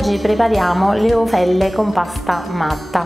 Oggi prepariamo le ovelle con pasta matta.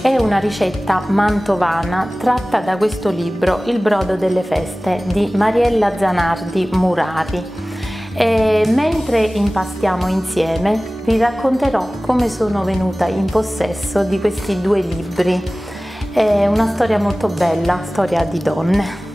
È una ricetta mantovana tratta da questo libro Il brodo delle feste di Mariella Zanardi Murari. E mentre impastiamo insieme vi racconterò come sono venuta in possesso di questi due libri. È una storia molto bella, storia di donne.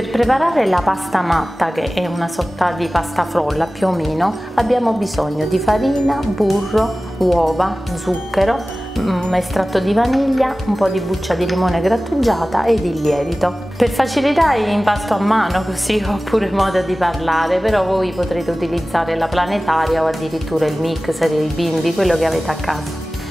Per preparare la pasta matta, che è una sorta di pasta frolla più o meno, abbiamo bisogno di farina, burro, uova, zucchero, un mm, estratto di vaniglia, un po' di buccia di limone grattugiata ed il lievito. Per facilità impasto a mano così ho pure modo di parlare, però voi potrete utilizzare la planetaria o addirittura il mixer, i bimbi, quello che avete a casa.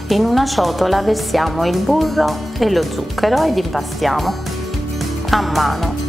In una ciotola versiamo il burro e lo zucchero ed impastiamo a mano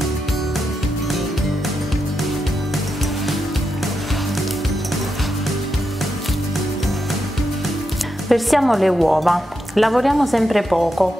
Versiamo le uova, lavoriamo sempre poco.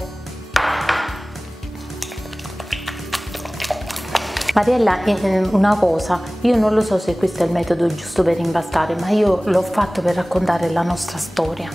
Mariella, eh, una cosa, io non lo so se questo è il metodo giusto per impastare, ma io l'ho fatto per raccontare la nostra storia.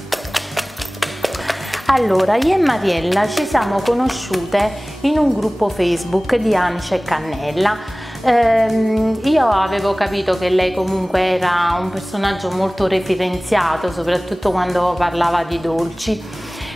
Allora, io e Mariella ci siamo conosciute in un gruppo Facebook di Anice e Cannella ehm, io avevo capito che lei comunque era un personaggio molto referenziato, soprattutto quando parlava di dolci.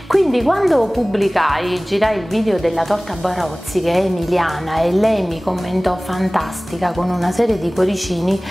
Quindi quando pubblicai, girai il video della torta Barozzi che è emiliana e lei mi commentò fantastica con una serie di cuoricini,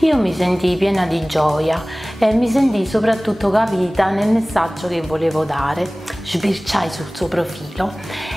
io mi sentii piena di gioia e mi sentii soprattutto capita nel messaggio che volevo dare. Sbirciai sul suo profilo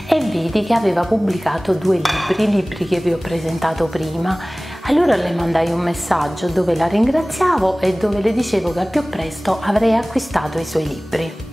e vidi che aveva pubblicato due libri, libri che vi ho presentato prima. Allora le mandai un messaggio dove la ringraziavo e dove le dicevo che al più presto avrei acquistato i suoi libri.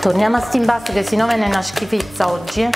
Torniamo a stimbasso che sennò viene una schifezza oggi. Eh?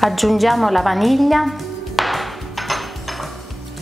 Aggiungiamo la vaniglia,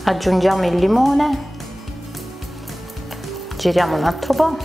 aggiungiamo il limone, giriamo un altro po',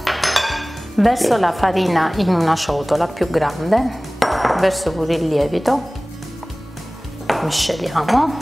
verso la farina in una ciotola più grande verso pure il lievito misceliamo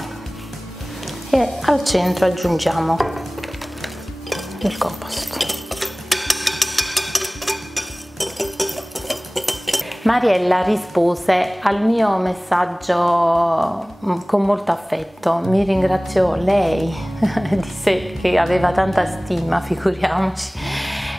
e al centro aggiungiamo il compost. Mariella rispose al mio messaggio mm, con molto affetto, mi ringraziò lei, disse che aveva tanta stima, figuriamoci,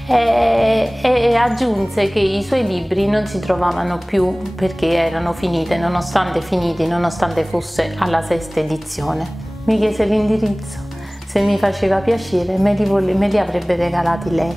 e, e, aggiunse che i suoi libri non si trovavano più perché erano finite, nonostante finiti, nonostante fosse alla sesta edizione. Mi chiese l'indirizzo, se mi faceva piacere me li, me li avrebbe regalati lei.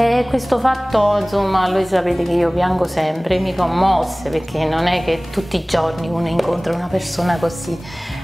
E questo fatto, insomma, voi sapete che io piango sempre, mi commosse perché non è che tutti i giorni uno incontra una persona così.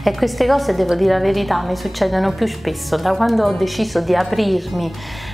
E queste cose, devo dire la verità, mi succedono più spesso da quando ho deciso di aprirmi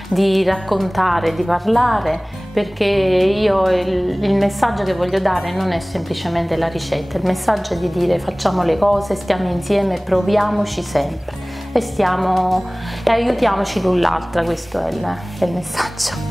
di raccontare, di parlare, perché io il, il, messaggio che voglio dare non è semplicemente la ricetta, il messaggio è di dire facciamo le cose, stiamo insieme, proviamoci sempre e, stiamo, e aiutiamoci l'un l'altra, questo è il, è il messaggio.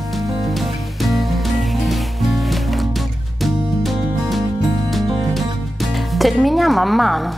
Terminiamo a mano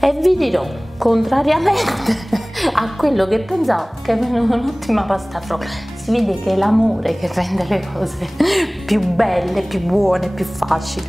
e vi dirò, contrariamente a quello che pensavo che aveva un'ottima pasta frolla. Si vede che è l'amore che rende le cose più belle, più buone, più facili.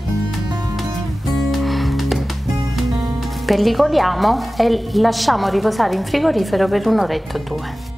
Pellicoliamo e lasciamo riposare in frigorifero per un'oretta o due.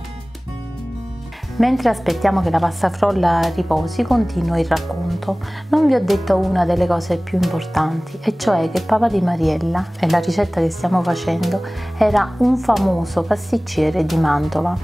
Mentre aspettiamo che la pasta frolla riposi, continuo il racconto. Non vi ho detto una delle cose più importanti, e cioè che papà di Mariella, e la ricetta che stiamo facendo, era un famoso pasticcere di Mantova.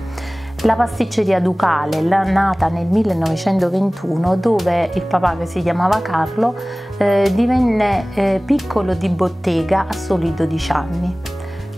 La pasticceria Ducale, nata nel 1921, dove il papà che si chiamava Carlo eh, divenne eh, piccolo di bottega a soli 12 anni.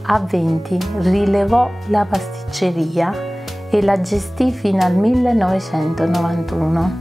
A 20 rilevò la pasticceria e la gestì fino al 1991.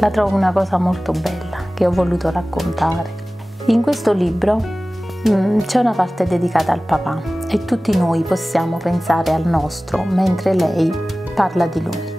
La trovo una cosa molto bella che ho voluto raccontare. In questo libro mm, c'è una parte dedicata al papà e tutti noi possiamo pensare al nostro mentre lei parla di lui.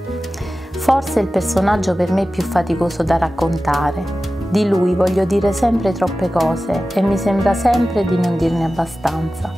Forse il personaggio per me più faticoso da raccontare. Di lui voglio dire sempre troppe cose e mi sembra sempre di non dirne abbastanza.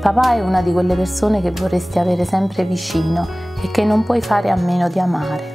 Papà è una di quelle persone che vorresti avere sempre vicino e che non puoi fare a meno di amare.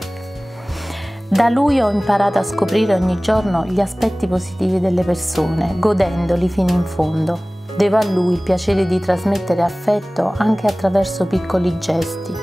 Da lui ho imparato a scoprire ogni giorno gli aspetti positivi delle persone, godendoli fino in fondo. Devo a lui il piacere di trasmettere affetto anche attraverso piccoli gesti,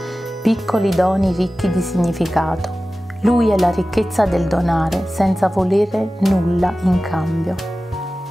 piccoli doni ricchi di significato. Lui è la ricchezza del donare senza volere nulla in cambio.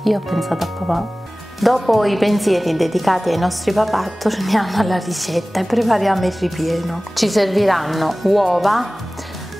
Io ho pensato a papà. Dopo i pensieri dedicati ai nostri papà, torniamo alla ricetta e prepariamo il ripieno. Ci serviranno uova,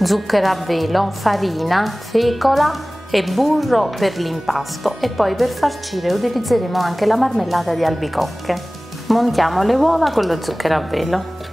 zucchero a velo, farina, fecola e burro per l'impasto e poi per farcire utilizzeremo anche la marmellata di albicocche. Montiamo le uova con lo zucchero a velo.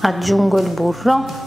Aggiungo il burro.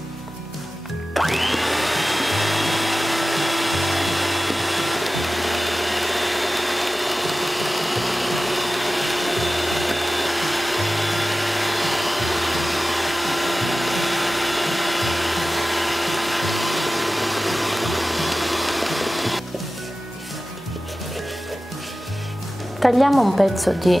Tagliamo un pezzo di,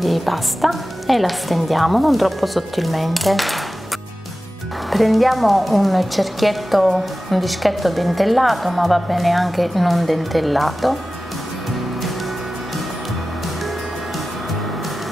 di pasta e la stendiamo, non troppo sottilmente. Prendiamo un cerchietto, un dischetto dentellato, ma va bene anche non dentellato.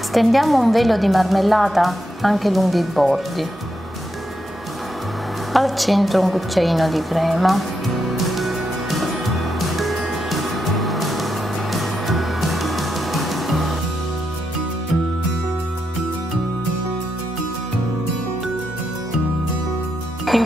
Stendiamo un velo di marmellata anche lungo i bordi. Al centro un cucchiaino di crema.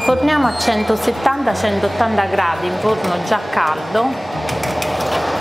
Inforniamo a 170-180 gradi in forno già caldo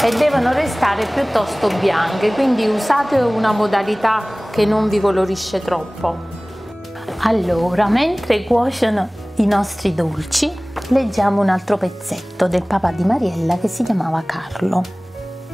e devono restare piuttosto bianche, quindi usate una modalità che non vi colorisce troppo. Allora, mentre cuociono i nostri dolci, leggiamo un altro pezzetto del papà di Mariella che si chiamava Carlo.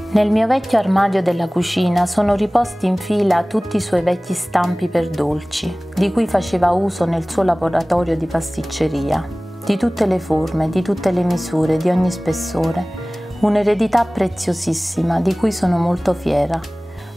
Nel mio vecchio armadio della cucina sono riposti in fila tutti i suoi vecchi stampi per dolci, di cui faceva uso nel suo laboratorio di pasticceria, di tutte le forme, di tutte le misure, di ogni spessore, un'eredità preziosissima di cui sono molto fiera.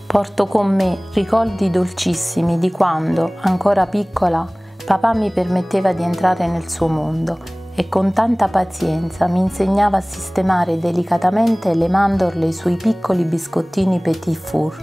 Porto con me ricordi dolcissimi di quando, ancora piccola, papà mi permetteva di entrare nel suo mondo e con tanta pazienza mi insegnava a sistemare delicatamente le mandorle sui piccoli biscottini petit four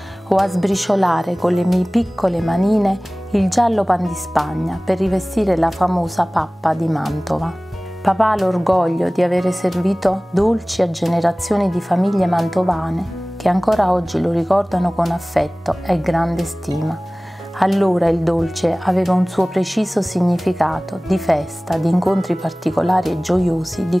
o a sbriciolare con le mie piccole manine il giallo pan di Spagna per rivestire la famosa pappa di Mantova. Papà ha l'orgoglio di avere servito dolci a generazioni di famiglie mantovane che ancora oggi lo ricordano con affetto e grande stima allora il dolce aveva un suo preciso significato di festa, di incontri particolari e gioiosi, di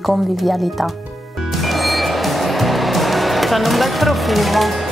convivialità. Fanno un bel profumo.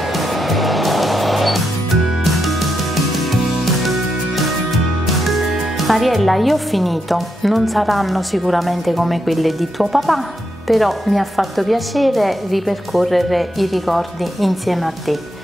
Mariella, io ho finito, non saranno sicuramente come quelle di tuo papà, però mi ha fatto piacere ripercorrere i ricordi insieme a te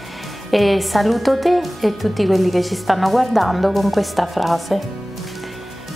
e saluto te e tutti quelli che ci stanno guardando con questa frase.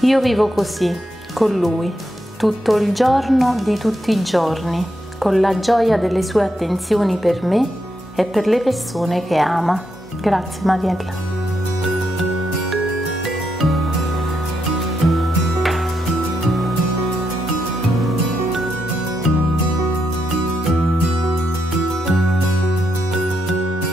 Io vivo così, con lui, tutto il giorno di tutti i giorni, con la gioia delle sue attenzioni per me e per le persone che ama. Grazie Mariella.